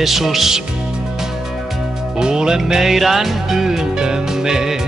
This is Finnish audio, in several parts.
Jeesus, kuule meidän pyyntömme.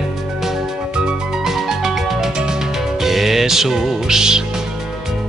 Jeesus,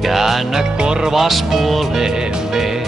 käännä korvas puolemme.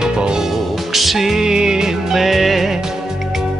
Rukouksimme,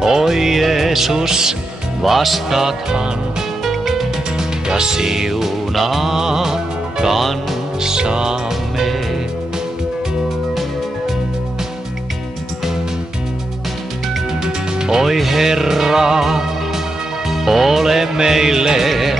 oi Jeesus, vastaathan ja siunaa kansamme. Oi Herra, ole meille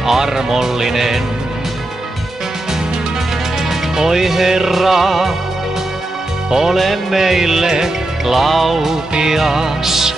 armollinen. Oi Herra, ole meille laupias.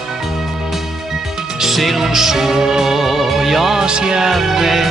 Sinun suojas jäämme,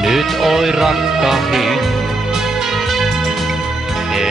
nyt oi rakkahin.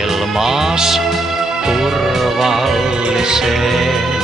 Elmas turvalliseen.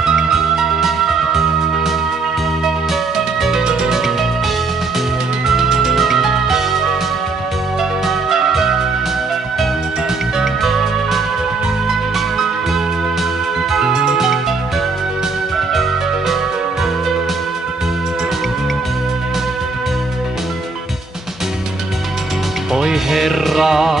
Oi Herra,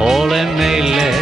ole meille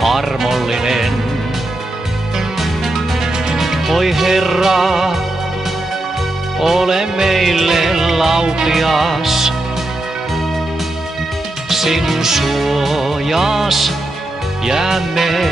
armollinen. Oi Herra, ole meille laupias. Sinun suojas jäämme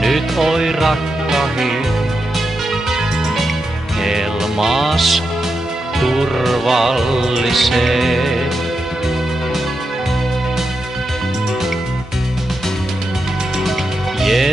nyt oi rakkahin. Elmas turvalliseen.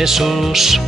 Jeesus,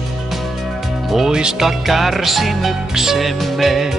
muista kärsimyksemme.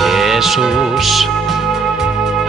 Jeesus,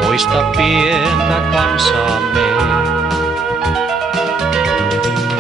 muista pientä kansaamme.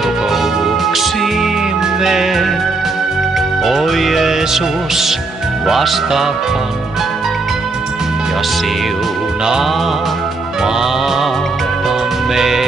Rukouksimme, oi Jeesus, vastaahan ja siunaa maatamme.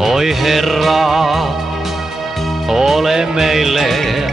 Oi Herra, ole meille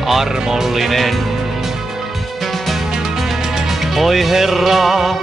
armollinen. Oi Herra,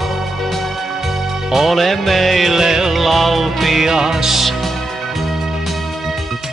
ole meille laupias.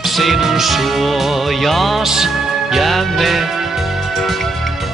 Sinun suojas jäämme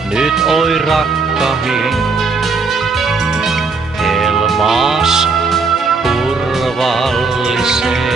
nyt oi rakkahin. Elmas turvalliseen.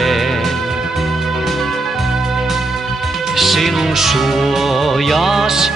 Sinun suojas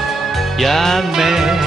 jäämme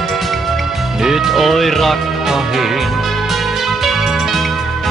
nyt oi rakkahin.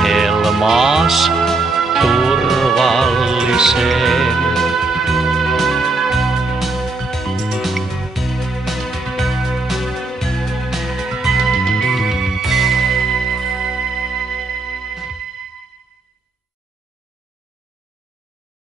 Elmas turvalliseen.